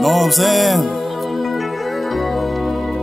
Know what I'm saying?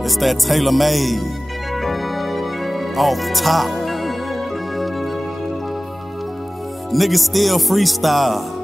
It's that TaylorMade. Off the top. Niggas still freestyle.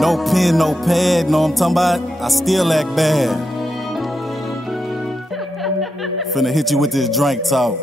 No pen, no pad, know what I'm talking about? I still act bad. Finna hit you with this drink talk.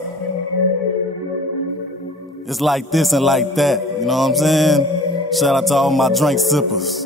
It's like this and like that, you know what I'm saying? Shout out to all my drink sippers,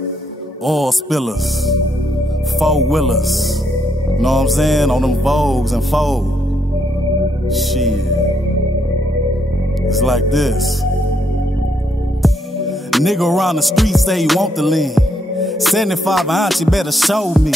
oil spillers, four you know what I'm saying? On them Vogues and fold. Shit. It's like this. Nigga around the street say you want the lean. 75 ounce, you better show me.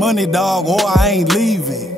Money dog, or I ain't leaving.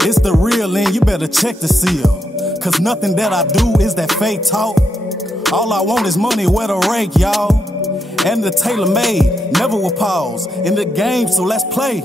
It's the real lean, you better check the seal. Cause nothing that I do is that fake talk. All I want is money, where the rake, y'all. And the TaylorMade, never will pause. In the game, so let's play.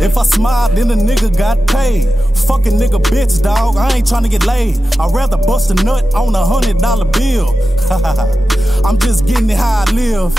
If I smile, then the nigga got paid. Fucking nigga bitch, dog. I ain't tryna get laid. I'd rather bust a nut on a hundred dollar bill. I'm just getting it how I live.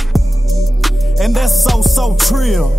And that's so, so trill.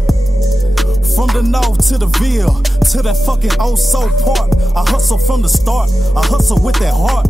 From the north to the Ville, to that fucking oh so part. I hustle from the start, I hustle with that heart.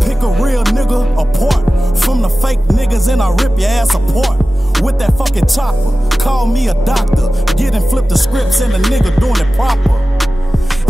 Pick a real nigga apart from the fake niggas and I rip your ass apart with that fucking chopper. Call me a doctor, get and flip the scripts and the nigga doing it proper.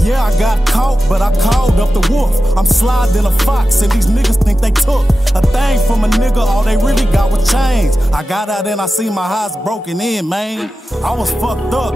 Yeah, I got caught, but I called up the wolf. I'm sliding a fox, and these niggas think they took a thing from a nigga. All they really got was chains. I got out and I see my house broken in, man. I was fucked up,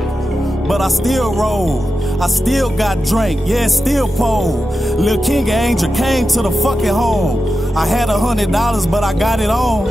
but I still roll. I still got drink, yeah, still pole. Lil King Angel came to the fucking home. I had a hundred dollars, but I got it on.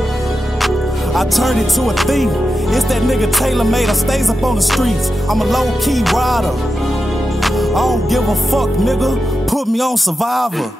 I turned it to a thief. It's that nigga TaylorMade. I stays up on the streets. I'm a low key rider. I don't give a fuck, nigga. Put me on Survivor.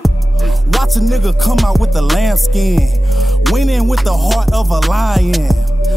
Watch a nigga come out with the lambskin. Went in with the heart of a lion.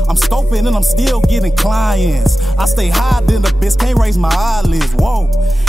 I'm scoping and I'm still getting clients. I stay high than the bitch, can't raise my eyelids. Whoa,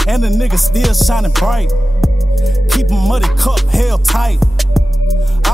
and the nigga still shining bright.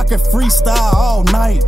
Can freestyle all night.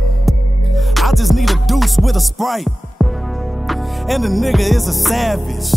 I just need a deuce with a sprite. And the nigga is a savage.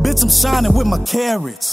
Bitch, I'm shining with my carats.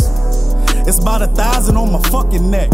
It's about a thousand on my fucking neck.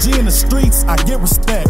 G in the streets, I get respect.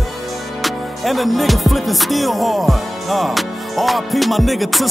And a nigga flipping steel hard. Uh, RP my nigga to.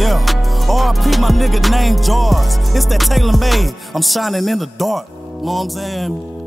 Yeah. RP my nigga named George. It's that TaylorMade. I'm shining in the dark. You Know what I'm saying?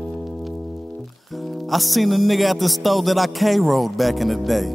I seen a nigga at the store that I K rolled back in the day.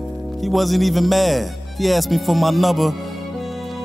He wasn't even mad. He asked me for my number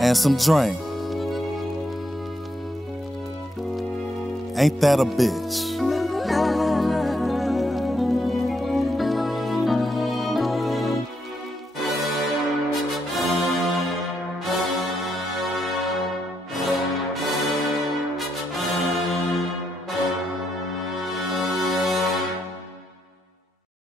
and some drink. Ain't that a bitch?